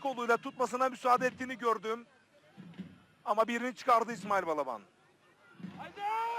koluyla tutmasına müsaade ettiğini gördüm. Ama birini çıkardı İsmail Balaban.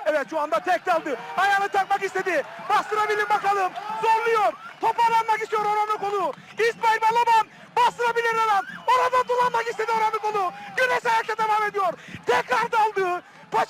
Evet şu anda tek daldı. Ayağını takmak istedi. Bastırabilir bakalım. Zorluyor. Toparlanmak istiyor Orhan'ın kolu. İsmail Balaban bastırabilir Orhan. Oradan dolanmak istedi Orhan'ın kolu. Güneş ayakta devam ediyor.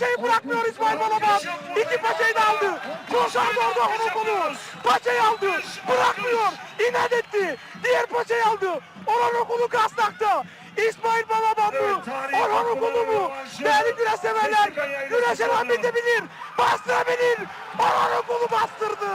Paçayı bırakmıyor İsmail Balaban. İki paçayı da aldı. Kurşan orada Orhan'ın kolu. Paçayı aldı. Bırakmıyor. İnat etti. Diğer paçayı aldı. Orhan'ın kolu kasnakta. İsmail Balaban mı? Orhan'ın kolu mu? Değerli güreş severler. Güreşe sonunda. edebilir. Bastırabilir. Orhan'ın kolu bastırdı.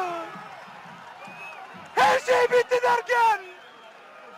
Her şey bitti derken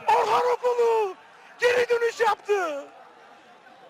Orhan Okulu geri dönüş yaptı.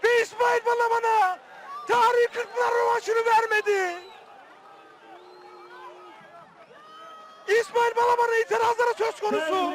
Ve İsmail Balaban'a tarihi Kırklar rövanşını vermedi. İsmail Balaban'ın itirazları söz konusu.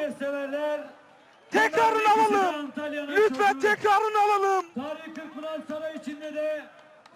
Tekrarını alalım. Lütfen tekrarını alalım. Tarih Kırkpınar Sarayı içinde de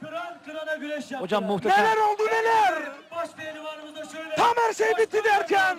kıran kırana güreş yaptılar. Hocam muhteşem. Neler oldu neler. Baş pehlivanımıza şöyle. Tam her şey bitti derken.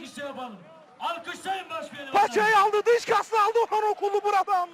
Alkışlayın baş pehlivanı. Paçayı aldı dış kaslı aldı Orhan Okulu buradan.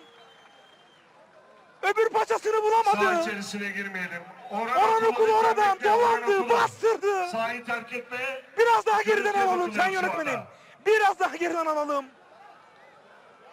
Öbür paçasını Sağ bulamadı. içerisine girmeyelim. Orhan Okulu oradan dolandı bastırdı. Sahayı terk etmeye Biraz daha geriden alalım sen yönetmenim. Biraz daha geriden alalım.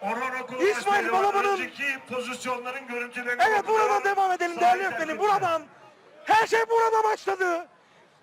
Orhan Okulu İsmail Balaban'ın- önceki pozisyonların görüntülerini Evet buradan devam edelim değerli yönetmenim. Buradan her şey burada başladı.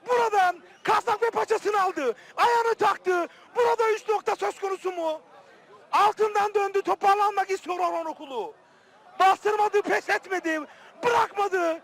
Buradan kasnak ve paçasını aldı. Ayağını taktı. Burada üç nokta söz konusu mu? Altından döndü toparlanmak istiyor Orhan Okulu. Bastırmadı, pes etmedi, bırakmadı.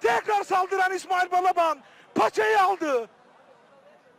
Tekrar saldıran İsmail Balaban paçayı aldı.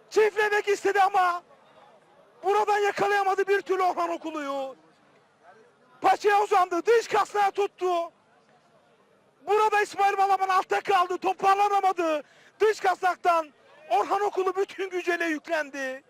Çiftlemek istedi ama buradan yakalayamadı bir türlü Orhan Okulu'yu. Paçaya uzandı, dış kasnağı tuttu. Burada İsmail Balaban altta kaldı, toparlanamadı. Dış kasnaktan Orhan Okulu bütün gücüyle yüklendi.